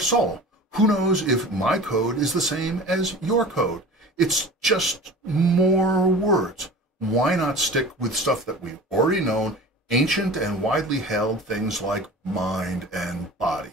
soul who knows if my code is the same as your code it's just more words. Why not stick with stuff that we've already known, ancient and widely held things like mind and body?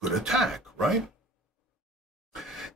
Good attack, right?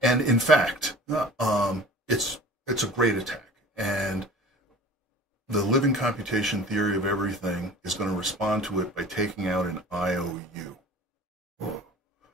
And in fact, uh, um, it's it's a great attack. And the living computation theory of everything is going to respond to it by taking out an IOU.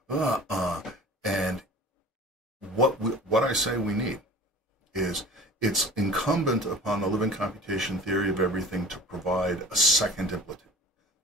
Uh, uh, and what we, what I say we need is it's incumbent upon the living computation theory of everything to provide a second implement,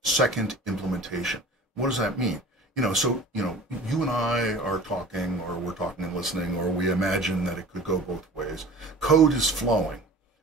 second implementation. What does that mean? You know, so you know, you and I are talking, or we're talking and listening, or we imagine that it could go both ways. Code is flowing,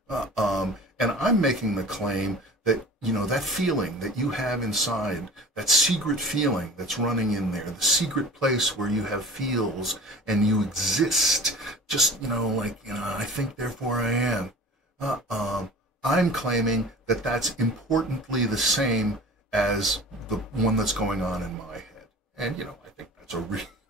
uh, um, and I'm making the claim that you know that feeling that you have inside that secret feeling that's running in there the secret place where you have feels and you exist just you know like you know i think therefore i am. Uh, um, i'm claiming that that's importantly the same as the one that's going on in my head. And you know i think that's a re-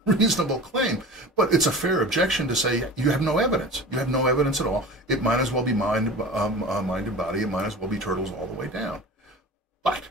reasonable claim, but it's a fair objection to say you have no evidence. You have no evidence at all. It might as well be mind, um, uh, mind and body. It might as well be turtles all the way down. But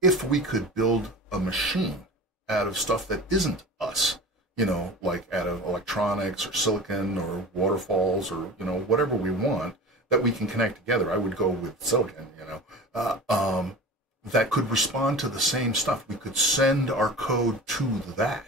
if we could build a machine out of stuff that isn't us, you know, like out of electronics or silicon or waterfalls or you know whatever we want that we can connect together. I would go with silicon, you know, uh, um, that could respond to the same stuff. We could send our code to that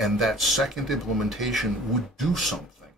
and that second implementation would do something,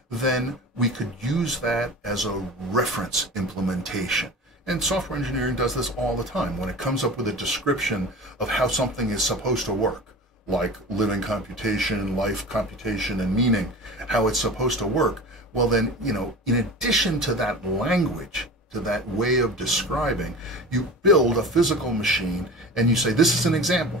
then we could use that as a reference implementation. And software engineering does this all the time. When it comes up with a description of how something is supposed to work, like living computation, life computation, and meaning, how it's supposed to work, well, then, you know, in addition to that language, to that way of describing, you build a physical machine and you say, this is an example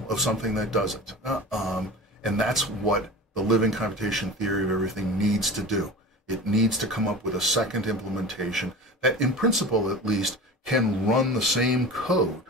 of something that does it. Uh, um, and that's what the living computation theory of everything needs to do. It needs to come up with a second implementation that, in principle at least, can run the same code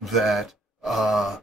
that uh,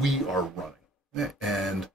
we are running. And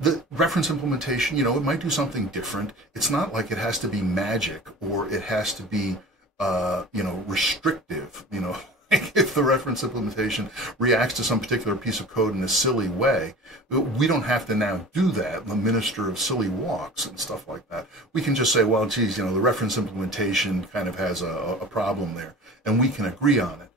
the reference implementation, you know, it might do something different. It's not like it has to be magic or it has to be, uh, you know, restrictive, you know, if the reference implementation reacts to some particular piece of code in a silly way, we don't have to now do that. The minister of silly walks and stuff like that. We can just say, well, geez, you know, the reference implementation kind of has a, a problem there, and we can agree on it.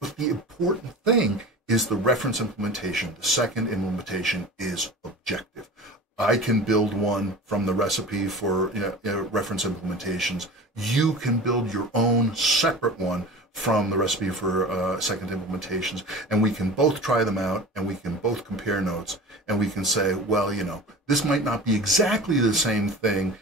But the important thing is the reference implementation. The second implementation is objective. I can build one from the recipe for you know, reference implementations. You can build your own separate one from the recipe for uh, second implementations, and we can both try them out, and we can both compare notes, and we can say, well, you know, this might not be exactly the same thing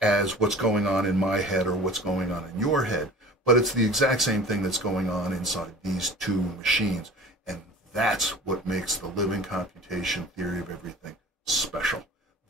as what's going on in my head or what's going on in your head, but it's the exact same thing that's going on inside these two machines, and that's what makes the living computation theory of everything special.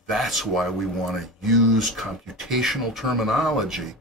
That's why we want to use computational terminology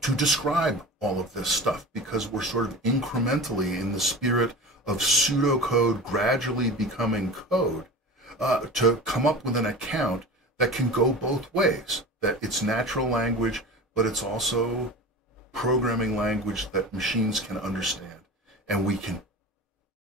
to describe all of this stuff because we're sort of incrementally in the spirit of pseudocode gradually becoming code uh, to come up with an account that can go both ways that it's natural language but it's also programming language that machines can understand. And we can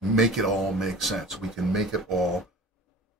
make it all make sense. We can make it all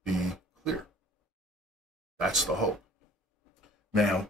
be clear. That's the hope. Now,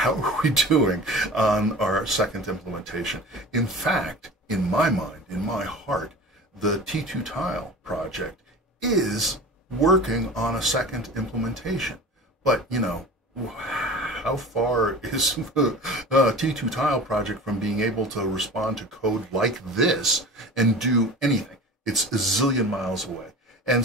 how are we doing on our second implementation? In fact, in my mind, in my heart, the T2 Tile project is working on a second implementation. But, you know, how far is the uh, T2 Tile project from being able to respond to code like this and do anything? It's a zillion miles away. And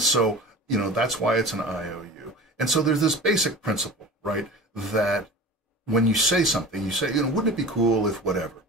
so, you know, that's why it's an IOU. And so there's this basic principle, right? That when you say something, you say, you know, wouldn't it be cool if whatever?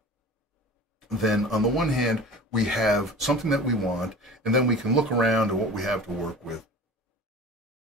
Then on the one hand, we have something that we want, and then we can look around at what we have to work with.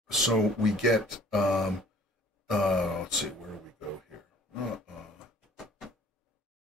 So we get, um, uh, let's see, where do we go here? Uh,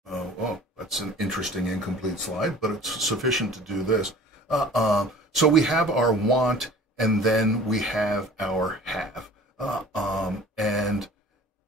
uh, oh, that's an interesting incomplete slide, but it's sufficient to do this. Uh, uh, so we have our want, and then we have our have. Uh, um, and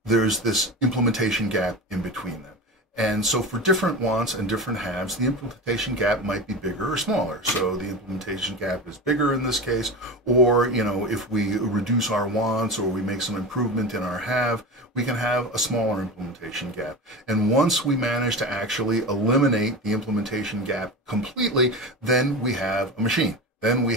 there's this implementation gap in between them. And so for different wants and different haves, the implementation gap might be bigger or smaller. So the implementation gap is bigger in this case, or, you know, if we reduce our wants or we make some improvement in our have, we can have a smaller implementation gap. And once we manage to actually eliminate the implementation gap completely, then we have a machine. Then we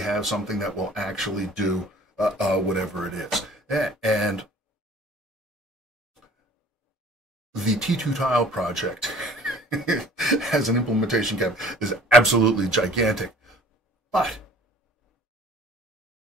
have something that will actually do uh, uh, whatever it is. And the T2 tile project has an implementation gap is absolutely gigantic. But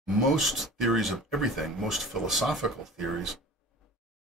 most theories of everything, most philosophical theories,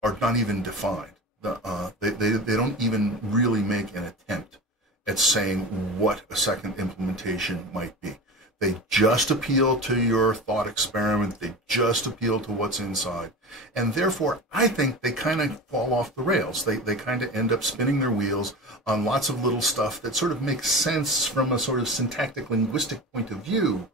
are not even defined. The, uh, they, they, they don't even really make an attempt at saying what a second implementation might be. They just appeal to your thought experiment. They just appeal to what's inside. And therefore, I think they kind of fall off the rails. They, they kind of end up spinning their wheels on lots of little stuff that sort of makes sense from a sort of syntactic linguistic point of view.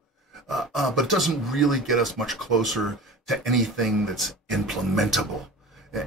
Uh, uh, but it doesn't really get us much closer to anything that's implementable.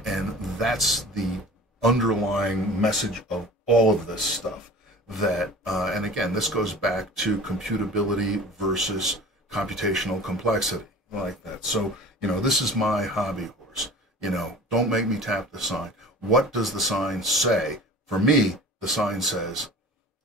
And that's the underlying message of all of this stuff that, uh, and again, this goes back to computability versus computational complexity, like that. So, you know, this is my hobby horse. You know, don't make me tap the sign. What does the sign say? For me, the sign says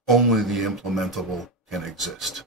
only the implementable can exist.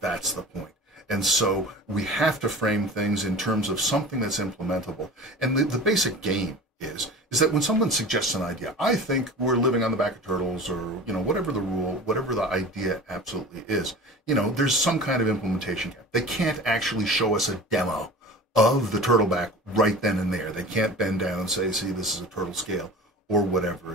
That's the point. And so we have to frame things in terms of something that's implementable. And the, the basic game is is that when someone suggests an idea, I think we're living on the back of turtles, or you know whatever the rule, whatever the idea absolutely is. You know, there's some kind of implementation gap. They can't actually show us a demo of the turtle back right then and there. They can't bend down and say, "See, this is a turtle scale," or whatever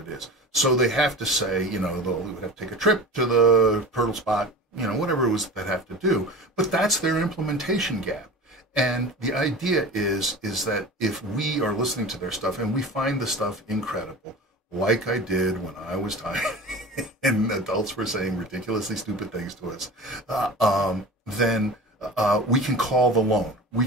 it is. So they have to say, you know, they would have to take a trip to the turtle spot, you know, whatever it was they have to do. But that's their implementation gap. And the idea is is that if we are listening to their stuff and we find the stuff incredible, like I did when I was tiny, and adults were saying ridiculously stupid things to us, uh, um, then uh, we can call the loan. We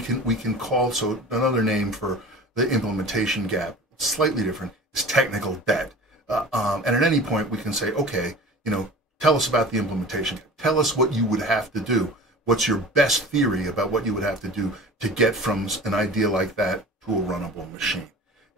can we can call so another name for the implementation gap, slightly different, is technical debt. Uh, um, and at any point we can say, okay, you know, tell us about the implementation. Tell us what you would have to do what's your best theory about what you would have to do to get from an idea like that to a runnable machine.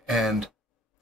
And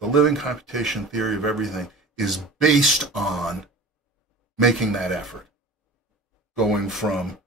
the living computation theory of everything is based on making that effort, going from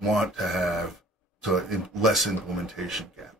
want to have to less implementation gap.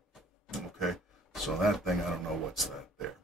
Okay, so that thing, I don't know what's that there.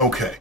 Okay,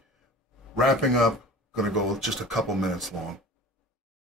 wrapping up, to go just a couple minutes long.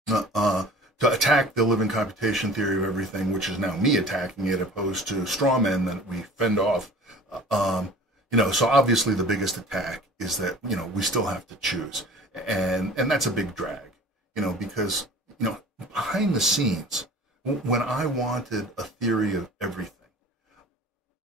Uh, uh to attack the living computation theory of everything, which is now me attacking it, opposed to straw men that we fend off. Uh, um, you know, so obviously the biggest attack is that you know we still have to choose, and and that's a big drag. You know, because you know behind the scenes, when I wanted a theory of everything,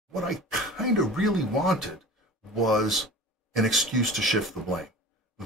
what I kind of really wanted was an excuse to shift the blame.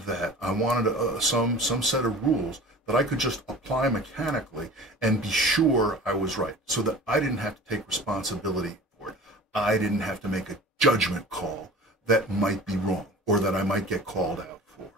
That I wanted some some set of rules that I could just apply mechanically and be sure I was right so that I didn't have to take responsibility for it. I didn't have to make a judgment call that might be wrong or that I might get called out for.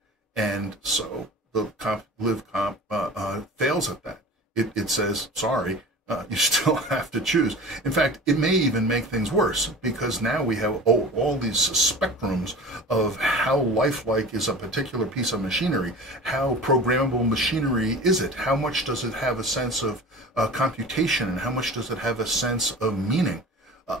And so the comp, live comp uh, uh, fails at that. It, it says, sorry, uh, you still have to choose. In fact, it may even make things worse because now we have all, all, these spectrums of how lifelike is a particular piece of machinery. How programmable machinery is it? How much does it have a sense of uh, computation and how much does it have a sense of meaning uh,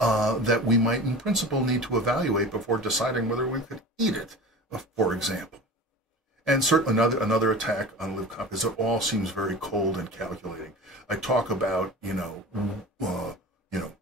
uh that we might in principle need to evaluate before deciding whether we could eat it, uh, for example. And certainly another another attack on LivComp is it all seems very cold and calculating. I talk about you know uh, you know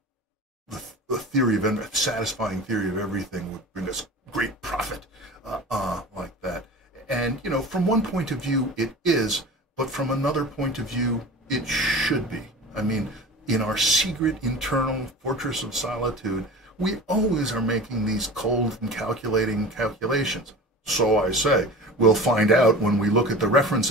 the, the theory of satisfying theory of everything would bring us great profit uh, uh, like that. And you know from one point of view it is, but from another point of view it should be. I mean, in our secret internal fortress of solitude, we always are making these cold and calculating calculations. So I say, we'll find out when we look at the reference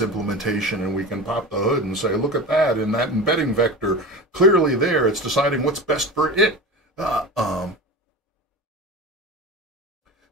implementation and we can pop the hood and say, look at that in that embedding vector. Clearly there, it's deciding what's best for it. Uh, um,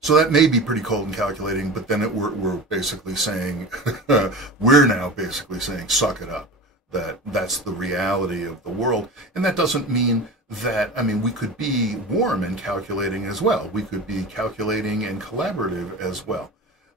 so that may be pretty cold and calculating, but then it, we're, we're basically saying, we're now basically saying, suck it up. That that's the reality of the world. And that doesn't mean that, I mean, we could be warm and calculating as well. We could be calculating and collaborative as well.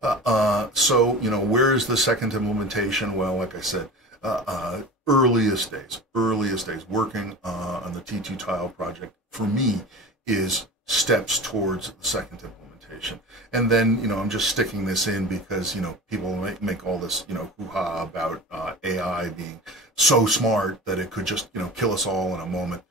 Uh, uh, so, you know, where is the second implementation? Well, like I said, uh, uh earliest days, earliest days, working on the T2 tile project for me is steps towards the second implementation. And then, you know, I'm just sticking this in because, you know, people make, make all this, you know, hoo-ha about uh, AI being so smart that it could just, you know, kill us all in a moment.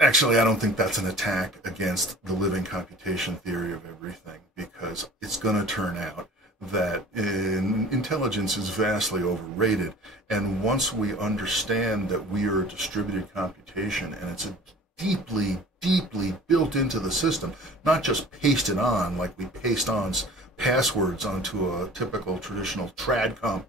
Actually, I don't think that's an attack against the living computation theory of everything because it's going to turn out that in, intelligence is vastly overrated. And once we understand that we are a distributed computation and it's a deeply, deeply built into the system, not just pasted on like we paste on passwords onto a typical traditional TradComp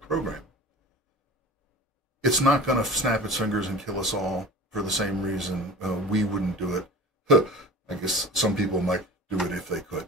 program. It's not going to snap its fingers and kill us all for the same reason uh, we wouldn't do it. I guess some people might do it if they could.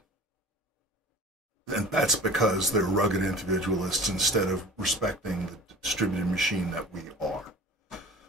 And that's because they're rugged individualists instead of respecting the distributed machine that we are.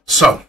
So,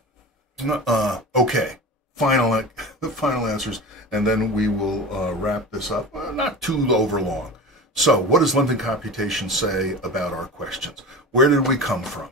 uh, okay, final the final answers, and then we will uh, wrap this up. Uh, not too over long. So, what does Living Computation say about our questions? Where did we come from?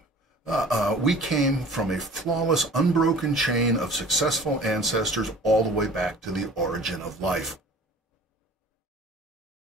Uh, uh, we came from a flawless, unbroken chain of successful ancestors all the way back to the origin of life.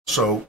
So,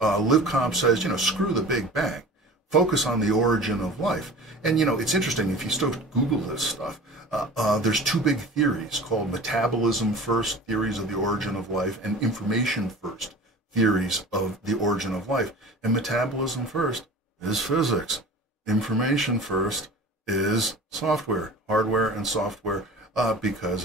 uh, LivComp says, you know, screw the Big Bang. Focus on the origin of life. And, you know, it's interesting, if you still Google this stuff, uh, uh, there's two big theories called metabolism first, theories of the origin of life, and information first, theories of the origin of life. And metabolism first is physics information first is software, hardware and software, uh, because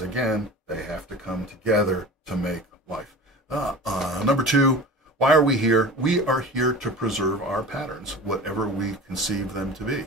again, they have to come together to make life. Uh, uh, number two, why are we here? We are here to preserve our patterns, whatever we conceive them to be.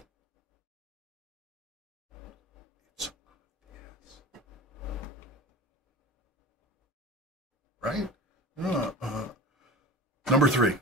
Right? Uh, uh, number three,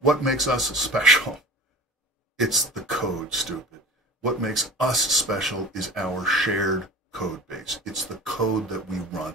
what makes us special? It's the code, stupid. What makes us special is our shared code base. It's the code that we run.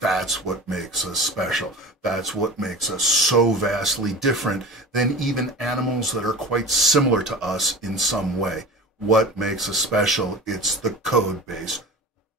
That's what makes us special. That's what makes us so vastly different than even animals that are quite similar to us in some way. What makes us special? It's the code base.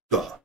Duh.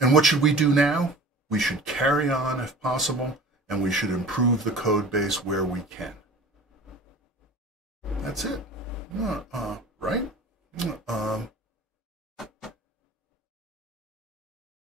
And what should we do now? We should carry on if possible and we should improve the code base where we can. That's it. Uh, right? Um,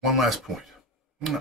one last point.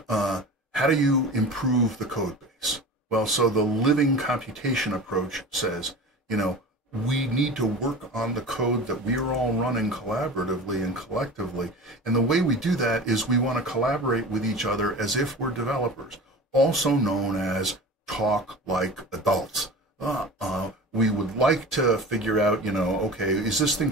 Uh, how do you improve the code base? Well, so the living computation approach says, you know, we need to work on the code that we are all running collaboratively and collectively. And the way we do that is we want to collaborate with each other as if we're developers also known as talk like adults. Uh, uh, we would like to figure out, you know, okay, is this thing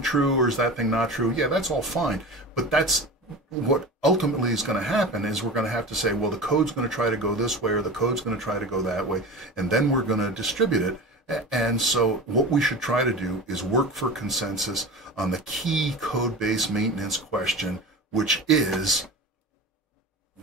true or is that thing not true? Yeah, that's all fine. But that's what ultimately is going to happen is we're going to have to say, well, the code's going to try to go this way or the code's going to try to go that way, and then we're going to distribute it. And so what we should try to do is work for consensus on the key code base maintenance question, which is,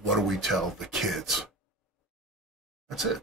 what do we tell the kids? That's it.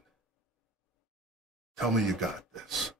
Tell me you got this.